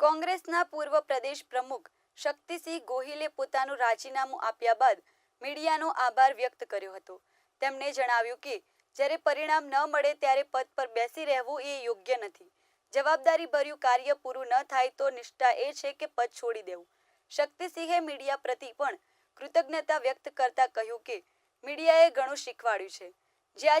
કોંગ્રેસના પૂર્વ પ્રદેશ પ્રમુખ શક્તિસિંહ ગોહિલે પોતાનું રાજીનામું આપ્યા બાદ મીડિયાનો આભાર વ્યક્ત કર્યો હતો. તેમણે જણાવ્યું કે, જ્યારે પરિણામ ન મળે ત્યારે પદ પર બેસી રહેવું એ યોગ્ય નથી. જવાબદારી ભર્યું કાર્ય પૂરું ન થાય તો નિષ્ઠા એ છે કે પદ છોડી દેવું. શક્તિસિંહે મીડિયા પ્રતિ પણ કૃતજ્ઞતા વ્યક્ત કરતા કહ્યું કે, મીડિયાએ ઘણું શીખવાડ્યું છે. જ્યાં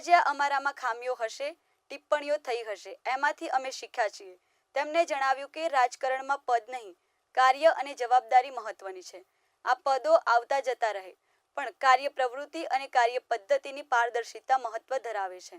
જ્યાં અમારામાં ખામીઓ હશે, ટિપ્પણીઓ થઈ હશે, એમાંથી અમે શીખ્યા છીએ. તેમણે જણાવ્યું કે રાજકારણમાં પદ નહીં, કાર્ય અને જવાબદારી મહત્વની છે. આ પદો આવતા જતા રહે, પણ કાર્ય પ્રવૃત્તિ અને કાર્ય પદ્ધતિની પારદર્શિતા મહત્વ ધરાવે છે.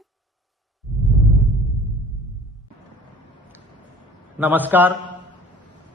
નમસ્કાર.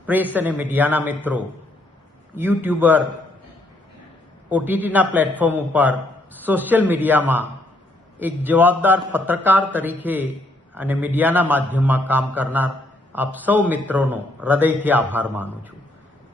પ્રેસ અને મીડિયાના મિત્રો, યુટ્યુબર, ઓટીટીના પ્લેટફોર્મ ઉપર સોશિયલ મીડિયામાં એક જવાબદાર પત્રકાર તરીકે અને મીડિયાના માધ્યમમાં કામ કરનાર આપ સૌ મિત્રોનો હૃદયથી આભાર માનું છું.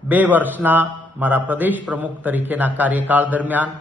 બે વર્ષના મારા પ્રદેશ પ્રમુખ તરીકેના કાર્યકાળ દરમિયાન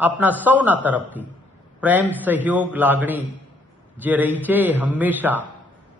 આપના સૌના તરફથી પ્રેમ, સહયોગ, લાગણી જે રહી છે એ હંમેશા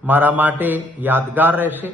મારા માટે યાદગાર રહેશે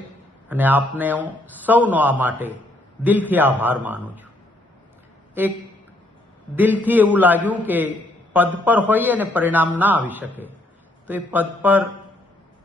અને આપને હું સૌનો આ માટે દિલથી આભાર માનું છું. એક દિલથી એવું લાગ્યું કે પદ પર હોઈએ અને પરિણામ ના આવી શકે, તો એ પદ પર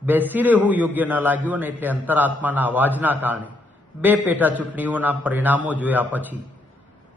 બેસી રહેવું યોગ્ય ન લાગ્યું અને એટલે અંતરાત્માના અવાજના કારણે બે પેટા ચૂંટણીઓના પરિણામો જોયા પછી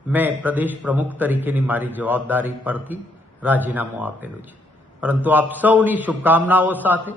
મેં પ્રદેશ પ્રમુખ તરીકેની મારી જવાબદારી પરથી રાજીનામું આપેલું છે. પરંતુ આપ સૌની શુભકામનાઓ સાથે,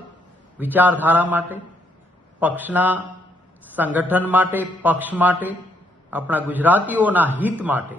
વિચારધારા માટે, પક્ષના સંગઠન માટે, પક્ષ માટે, આપણા ગુજરાતીઓના હિત માટે,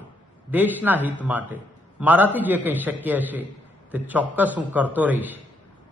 દેશના હિત માટે, મારાથી જે કંઈ શક્ય છે તે ચોક્કસ હું કરતો રહીશ.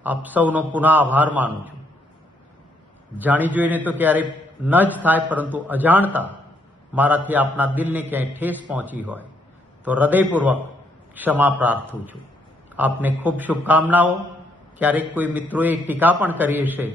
આપ સૌનો પુનઃ આભાર માનું છું. જાણી જોઈને તો ક્યારેય ન જ થાય, પરંતુ અજાણતા મારાથી આપના દિલને ક્યાંય ઠેસ પહોંચી હોય તો હૃદયપૂર્વક ક્ષમા પ્રાર્થું છું. આપને ખૂબ શુભકામનાઓ. ક્યારેક કોઈ મિત્રોએ ટીકા પણ કરી હશે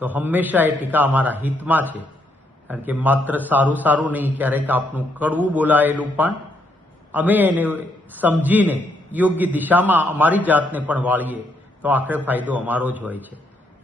તો હંમેશા એ ટીકા અમારા હિતમાં છે. કારણ કે માત્ર સારું સારું નહીં, ક્યારેક આપનું કડવું બોલાયેલું પણ અમે એને સમજીને યોગ્ય દિશામાં અમારી જાતને પણ વાળીએ. તો આખરે ફાયદો અમારો જ હોય છે.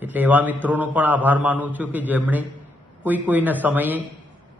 એટલે એવા મિત્રોનો પણ આભાર માનું છું કે જેમણે કોઈ કોઈના સમયે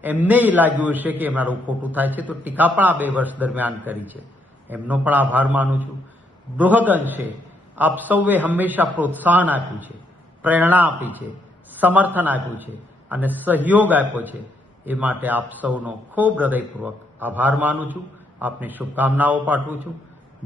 એમને લાગ્યું હશે કે મારું ખોટું થાય છે, તો ટીકા પણ આ બે વર્ષ દરમિયાન કરી છે. એમનો પણ આભાર માનું છું. બૃહદ અંશે આપ સૌએ હંમેશા પ્રોત્સાહન આપ્યું છે, પ્રેરણા આપી છે, સમર્થન આપ્યું છે અને સહયોગ આપ્યો છે. એ માટે આપ સૌનો ખૂબ હૃદયપૂર્વક આભાર માનું છું. આપને શુભકામનાઓ પાઠવું છું.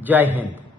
જય હિન્દ.